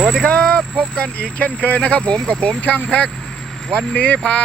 สวัสดีครับพบกันอีกเช่นเคยนะครับ ผมกับผมช่างแพ็กวันนี้พา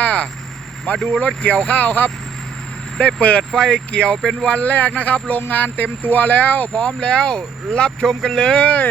มาดูรถเกี่ยวข้าวครับ ได้เปิดไฟเกี่ยวเป็นวันแรกนะครับโรงงานเต็มตัวแล้ว พร้อมแล้วรับชมกันเลย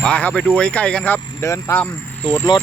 ไปครับไปดูใกล้กันครับ เดินตามตูดรถ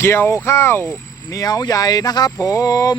เกี่ยวข้าวเหนียวใหญ่นะครับ ผม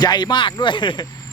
ใหญ่มากด้วย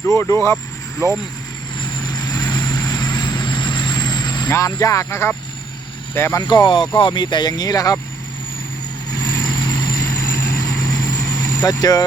ดูดูครับลม งานยากนะครับ แต่มันก็ก็มีแต่อย่างนี้แหละครับ ถ้าเจอ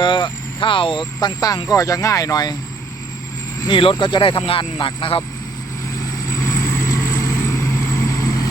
ข้าวตั้งๆก็จะง่ายหน่อย นี่รถก็จะได้ทำงานหนักนะครับ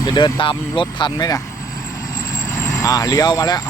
จะเดินตามรถทันไหมเนี่ยอ่าเลี้ยวมาแล้ว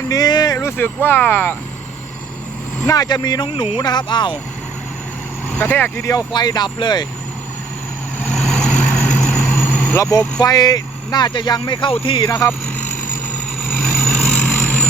งนี้รู้สึกว่าน่าจะมีน้องหนูนะครับอ้าวกระแทกทีเดียวไฟดับเลย ระบบไฟน่าจะยังไม่เข้าที่นะครับ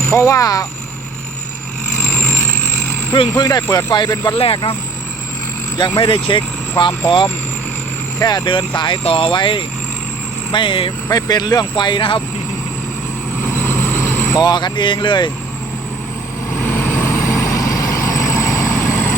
เพราะว่าเพิ่งเพิ่งได้เปิดไฟเป็นวันแรกเนาะยังไม่ได้เช็คความพร้อม แค่เดินสายต่อไว้ ไม่ไม่เป็นเรื่องไฟนะครับ ต่อกันเองเลย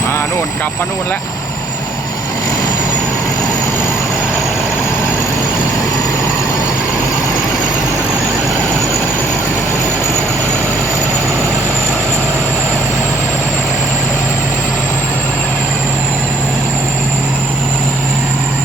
อ่านู่นกลับมานู่นแล้ว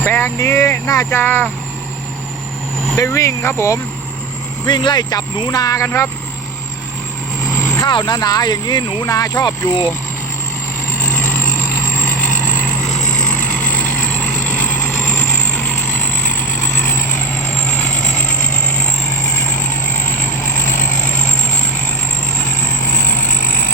แปลงนี้น่าจะได้วิ่งครับผม วิ่งไล่จับหนูนากันครับ ข้าวหนาๆอย่างนี้หนูนาชอบอยู่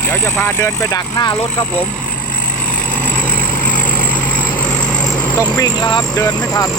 เดี๋ยวจะพาเดินไปดักหน้ารถครับผม ต้องวิ่งแล้วครับ เดินไม่ทัน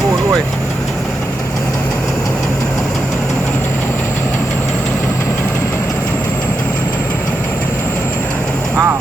โอ้ยโอ้ยอ้าว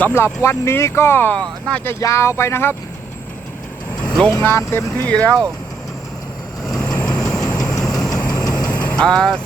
สำหรับวันนี้ก็น่าจะยาวไปนะครับโรงงานเต็มที่แล้ว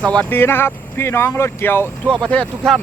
สวัสดีนะครับ พี่น้องรถเกี่ยวทั่วประเทศทุกท่าน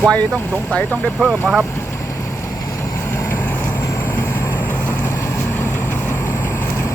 ไฟต้องสงสัยต้องได้เพิ่มนะครับ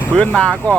พื้นนาก็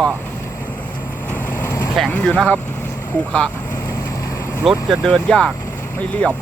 ข็งอยู่นะครับขูขะรถจะเดินยากไม่เรียบ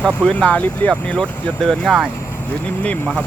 ถ้าพื้นนาเรียบๆนี่รถจะเดินง่าย หรือนิ่มๆนะครับ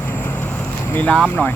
มีน้ำหน่อย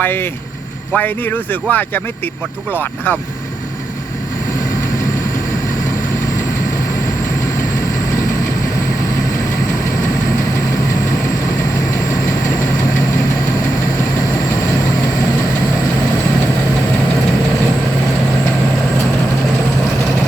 ไฟไฟนี่รู้สึกว่าจะไม่ติดหมดทุกหลอดนะครับ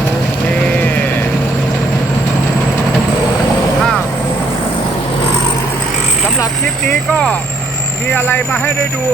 โอเคอ้าวสำหรับคลิปนี้ก็มีอะไรมาให้ได้ดู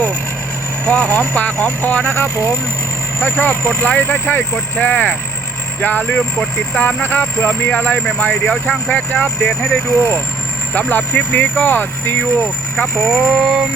พอหอมปากหอมคอนะครับผม ถ้าชอบกดไลค์ถ้าใช่กดแชร์ อย่าลืมกดติดตามนะครับเผื่อมีอะไรใหม่ๆ เดี๋ยวช่างแพ็กจะอัปเดตให้ได้ดูสำหรับคลิปนี้ก็ see you ครับผม